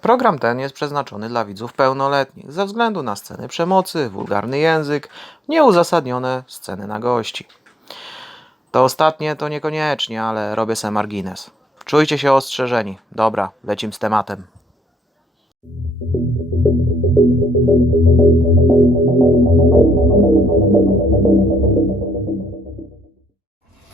Program ten jest przeznaczony dla widzów pełnoletnich ze względu na sceny przemocy, wulgarny język, nieuzasadnione sceny nagości. To ostatnie to niekoniecznie, ale robię se margines. Czujcie się ostrzeżeni. Dobra, lecim z tematem.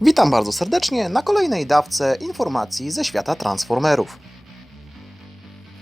Witam bardzo serdecznie na kolejnej dawce informacji ze świata Transformerów.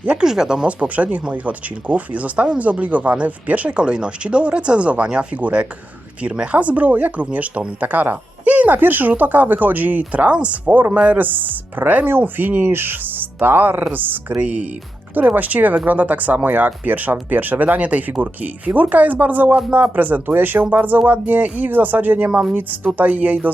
Jak już wiadomo z poprzednich moich odcinków, zostałem zobligowany w pierwszej kolejności do recenzowania figurek firmy Hasbro, jak również Tomi Takara. I na pierwszy rzut oka wychodzi Transformers Premium Finish Starscream, który właściwie wygląda tak samo jak pierwsza, pierwsze wydanie tej figurki. Figurka jest bardzo ładna, prezentuje się bardzo ładnie i w zasadzie nie mam nic tutaj jej do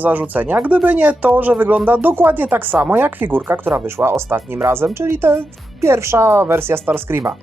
zarzucenia, gdyby nie to, że wygląda dokładnie tak samo jak figurka, która wyszła ostatnim razem, czyli ta pierwsza wersja Starscreama.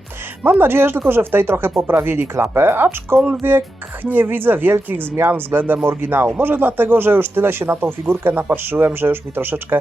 Mam nadzieję że tylko, że w tej trochę poprawili klapę, aczkolwiek nie widzę wielkich zmian względem oryginału. Może dlatego, że już tyle się na tą figurkę napatrzyłem, że już mi troszeczkę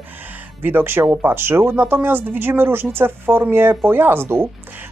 widok się opatrzył. Natomiast widzimy różnicę w formie pojazdu.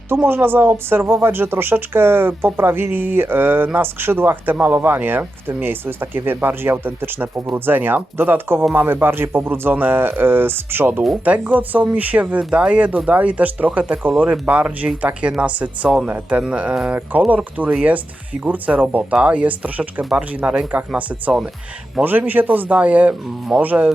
Tu można zaobserwować, że troszeczkę poprawili e, na skrzydłach te malowanie w tym miejscu. Jest takie bardziej autentyczne pobrudzenia. Dodatkowo mamy bardziej pobrudzone e, z przodu. Tego, co mi się wydaje, dodali też trochę te kolory bardziej takie nasycone. Ten e, kolor, który jest w figurce robota, jest troszeczkę bardziej na rękach nasycony. Może mi się to zdaje, może,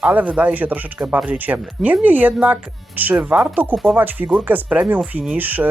ale wydaje się troszeczkę bardziej ciemny. Niemniej jednak, czy warto kupować figurkę z Premium Finish, e,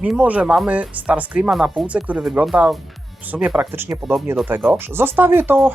mimo że mamy Starscreama na półce, który wygląda w sumie praktycznie podobnie do tego. Zostawię to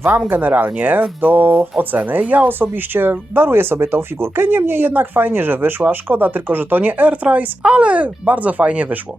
Wam generalnie do oceny. Ja osobiście daruję sobie tą figurkę, niemniej jednak fajnie, że wyszła. Szkoda tylko, że to nie Earthrise, ale bardzo fajnie wyszło.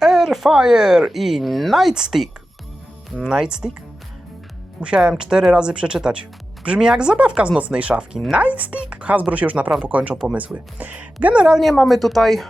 Airfire i Nightstick. Nightstick? Musiałem cztery razy przeczytać. Brzmi jak zabawka z nocnej szafki. Nightstick? Hasbro się już naprawdę kończą pomysły. Generalnie mamy tutaj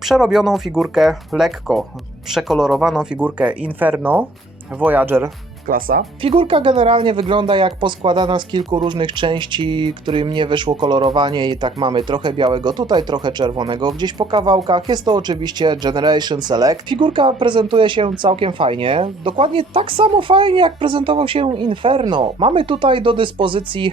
przerobioną figurkę, lekko przekolorowaną figurkę Inferno Voyager klasa. Figurka generalnie wygląda jak poskładana z kilku różnych części, którym nie wyszło kolorowanie i tak mamy trochę białego tutaj, trochę czerwonego gdzieś po kawałkach. Jest to oczywiście Generation Select. Figurka prezentuje się całkiem fajnie, dokładnie tak samo fajnie jak prezentował się Inferno. Mamy tutaj do dyspozycji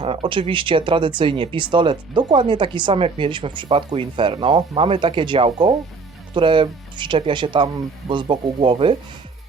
e, oczywiście tradycyjnie pistolet, dokładnie taki sam jak mieliśmy w przypadku Inferno. Mamy takie działko, które przyczepia się tam z boku głowy.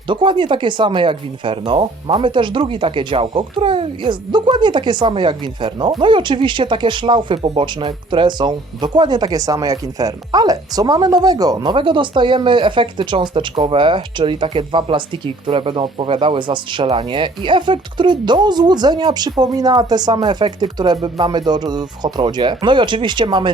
Dokładnie takie same jak w Inferno. Mamy też drugie takie działko, które jest dokładnie takie same jak w Inferno. No i oczywiście takie szlaufy poboczne, które są dokładnie takie same jak Inferno. Ale co mamy nowego? Nowego dostajemy efekty cząsteczkowe, czyli takie dwa plastiki, które będą odpowiadały za strzelanie i efekt, który do złudzenia przypomina te same efekty, które mamy do, w Hot Rodzie. No i oczywiście mamy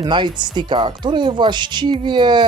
Nightsticka, który właściwie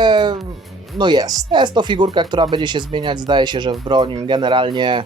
no jest. Jest to figurka, która będzie się zmieniać, zdaje się, że w broń generalnie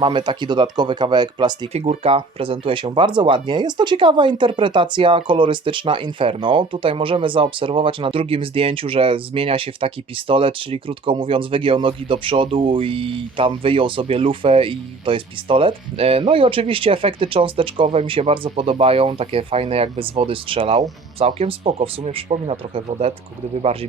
mamy taki dodatkowy kawałek plastik. Figurka prezentuje się bardzo ładnie. Jest to ciekawa interpretacja kolorystyczna Inferno. Tutaj możemy zaobserwować na drugim zdjęciu, że zmienia się w taki pistolet, czyli krótko mówiąc wygiął nogi do przodu i tam wyjął sobie lufę i to jest pistolet. E, No i oczywiście efekty cząsteczkowe mi się bardzo podobają, takie fajne jakby z wody strzelał. Całkiem spoko, w sumie przypomina trochę wodę, tylko gdyby bardziej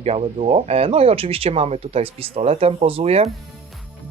białe było. E, No i oczywiście mamy tutaj z pistoletem, pozuje.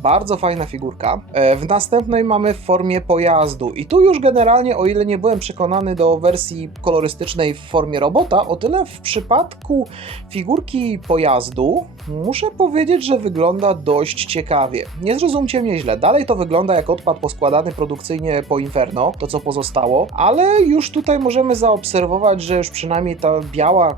Bardzo fajna figurka. E, W następnej mamy w formie pojazdu. I tu już generalnie, o ile nie byłem przekonany do wersji kolorystycznej w formie robota, o tyle w przypadku figurki pojazdu muszę powiedzieć, że wygląda dość ciekawie. Nie zrozumcie mnie źle, dalej to wygląda jak odpad poskładany produkcyjnie po Inferno, to co pozostało, ale już tutaj możemy zaobserwować, że już przynajmniej ta biała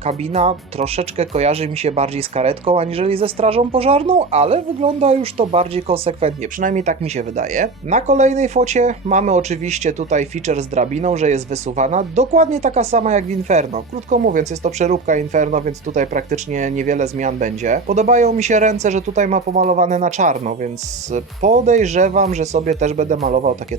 kabina troszeczkę kojarzy mi się bardziej z karetką aniżeli ze strażą pożarną, ale wygląda już to bardziej konsekwentnie, przynajmniej tak mi się wydaje. Na kolejnej focie mamy oczywiście tutaj feature z drabiną, że jest wysuwana, dokładnie taka sama jak w Inferno. Krótko mówiąc, jest to przeróbka Inferno, więc tutaj praktycznie niewiele zmian będzie. Podobają mi się ręce, że tutaj ma pomalowane na czarno, więc podejrzewam, że sobie też będę malował takie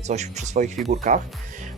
coś przy swoich figurkach.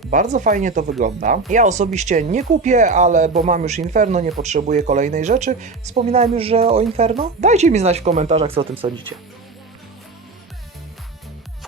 Bardzo fajnie to wygląda. Ja osobiście nie kupię, ale bo mam już Inferno, nie potrzebuję kolejnej rzeczy. Wspominałem już, że o Inferno? Dajcie mi znać w komentarzach, co o tym sądzicie.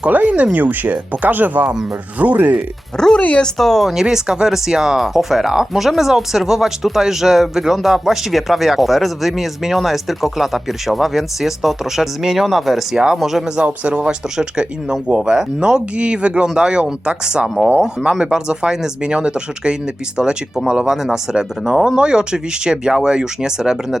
Kolejnym newsie pokażę Wam rury. Rury jest to niebieska wersja Hofera. Możemy zaobserwować tutaj, że wygląda właściwie prawie jak Hofer. Zmieniona jest tylko klata piersiowa, więc jest to troszeczkę zmieniona wersja. Możemy zaobserwować troszeczkę inną głowę. Nogi wyglądają tak samo. Mamy bardzo fajny, zmieniony, troszeczkę inny pistolecik pomalowany na srebrno. No i oczywiście białe, już nie srebrne,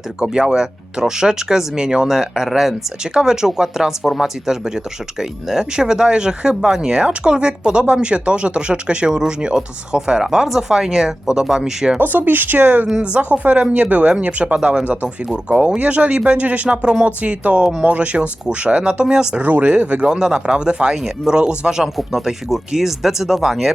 tylko białe, troszeczkę zmienione ręce. Ciekawe, czy układ transformacji też będzie troszeczkę inny. Mi się wydaje, że chyba nie, aczkolwiek podoba mi się to, że troszeczkę się różni od Hofera. Bardzo fajnie, podoba mi się. Osobiście mm, za Hoferem nie byłem, nie przepadałem za tą figurką. Jeżeli będzie gdzieś na promocji, to może się skuszę. Natomiast rury wygląda naprawdę fajnie. Ro- Rozważam kupno tej figurki zdecydowanie,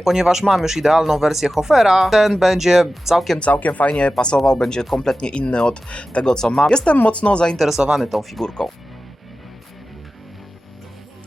ponieważ mam już idealną wersję Hofera. Ten będzie całkiem, całkiem fajnie pasował, będzie kompletnie inny od tego, co mam. Jestem mocno zainteresowany tą figurką.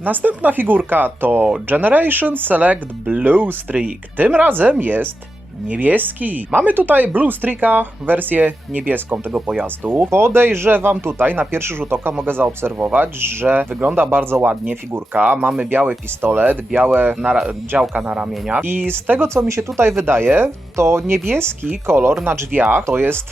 Następna figurka to Generation Select Blue Streak. Tym razem jest niebieski. Mamy tutaj Blue Streaka, wersję niebieską tego pojazdu. Podejrzewam tutaj, na pierwszy rzut oka mogę zaobserwować, że wygląda bardzo ładnie figurka. Mamy biały pistolet, białe na, działka na ramieniach i z tego co mi się tutaj wydaje, to niebieski kolor na drzwiach to jest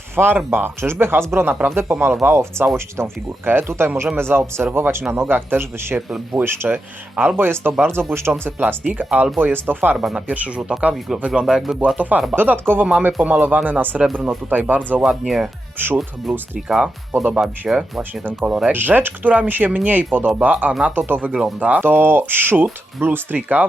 farba. Czyżby Hasbro naprawdę pomalowało w całość tą figurkę? Tutaj możemy zaobserwować na nogach też się błyszczy. Albo jest to bardzo błyszczący plastik, albo jest to farba. Na pierwszy rzut oka wygl- wygląda jakby była to farba. Dodatkowo mamy pomalowane na srebrno tutaj bardzo ładnie przód Blue Streaka. Podoba mi się właśnie ten kolorek. Rzecz, która mi się mniej podoba, a na to to wygląda, to przód Blue Streaka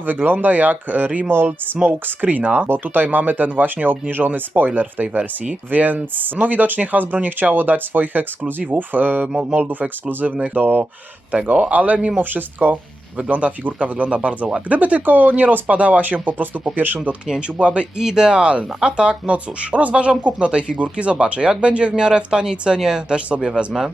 wygląda jak remold smoke screena, bo tutaj mamy ten właśnie obniżony spoiler w tej wersji, więc no widocznie Hasbro nie chciało dać swoich ekskluzywów, e, mo- moldów ekskluzywnych do tego, ale mimo wszystko Wygląda, figurka wygląda bardzo ładnie. Gdyby tylko nie rozpadała się po prostu po pierwszym dotknięciu, byłaby idealna. A tak, no cóż, rozważam kupno tej figurki, zobaczę. Jak będzie w miarę w taniej cenie, też sobie wezmę.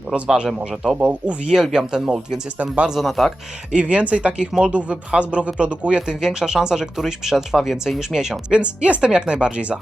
Rozważę może to, bo uwielbiam ten mold, więc jestem bardzo na tak. I więcej takich moldów Hasbro wyprodukuje, tym większa szansa, że któryś przetrwa więcej niż miesiąc. Więc jestem jak najbardziej za.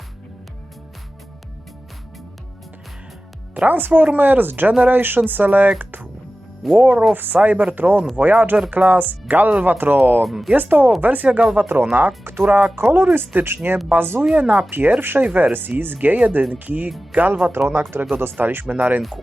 Transformers Generation Select War of Cybertron Voyager Class Galvatron. Jest to wersja Galvatrona, która kolorystycznie bazuje na pierwszej wersji z G1 Galvatrona, którego dostaliśmy na rynku.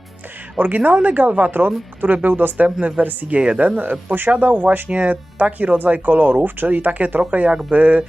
Oryginalny Galvatron, który był dostępny w wersji G1, posiadał właśnie taki rodzaj kolorów, czyli takie trochę jakby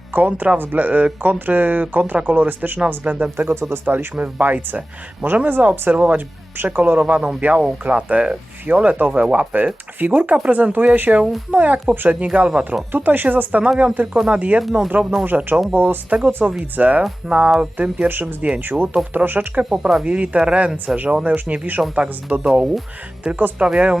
kontra, e, kontry, kontra kolorystyczna względem tego, co dostaliśmy w bajce. Możemy zaobserwować przekolorowaną białą klatę, fioletowe łapy. Figurka prezentuje się no jak poprzedni Galvatron. Tutaj się zastanawiam tylko nad jedną drobną rzeczą, bo z tego co widzę na tym pierwszym zdjęciu, to troszeczkę poprawili te ręce, że one już nie wiszą tak z do dołu, tylko sprawiają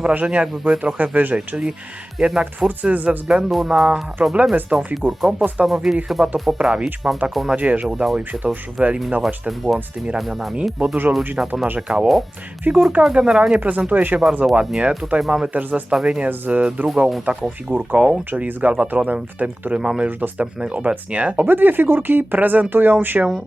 wrażenie jakby były trochę wyżej, czyli jednak twórcy ze względu na problemy z tą figurką postanowili chyba to poprawić. Mam taką nadzieję, że udało im się to już wyeliminować ten błąd z tymi ramionami, bo dużo ludzi na to narzekało. Figurka generalnie prezentuje się bardzo ładnie. Tutaj mamy też zestawienie z drugą taką figurką, czyli z Galvatronem w tym, który mamy już dostępny obecnie. Obydwie figurki prezentują się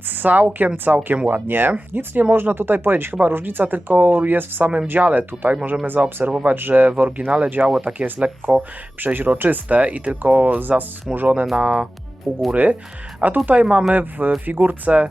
całkiem, całkiem ładnie. Nic nie można tutaj powiedzieć, chyba różnica tylko jest w samym dziale tutaj. Możemy zaobserwować, że w oryginale działo takie jest lekko przeźroczyste i tylko zasmużone na u góry, a tutaj mamy w figurce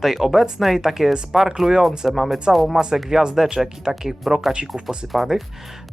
tej obecnej takie sparklujące, mamy całą masę gwiazdeczek i takich brokacików posypanych.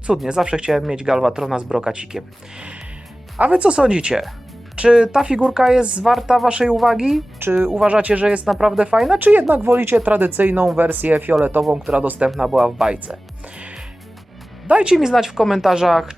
Cudnie, zawsze chciałem mieć Galvatrona z brokacikiem. A wy co sądzicie? Czy ta figurka jest warta waszej uwagi? Czy uważacie, że jest naprawdę fajna? Czy jednak wolicie tradycyjną wersję fioletową, która dostępna była w bajce? Dajcie mi znać w komentarzach,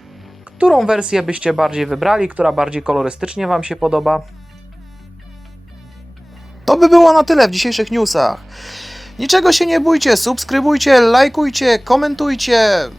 którą wersję byście bardziej wybrali, która bardziej kolorystycznie wam się podoba. By było na tyle w dzisiejszych newsach. Niczego się nie bójcie, subskrybujcie, lajkujcie, komentujcie,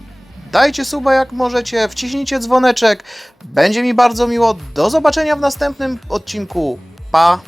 dajcie suba jak możecie, wciśnijcie dzwoneczek. Będzie mi bardzo miło. Do zobaczenia w następnym odcinku. Pa!